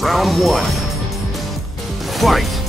Round one. Fight!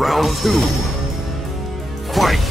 Round two. Fight!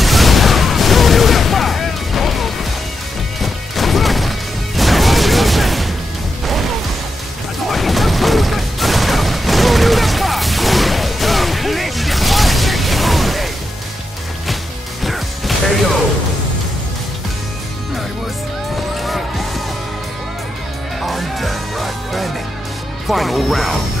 Final round.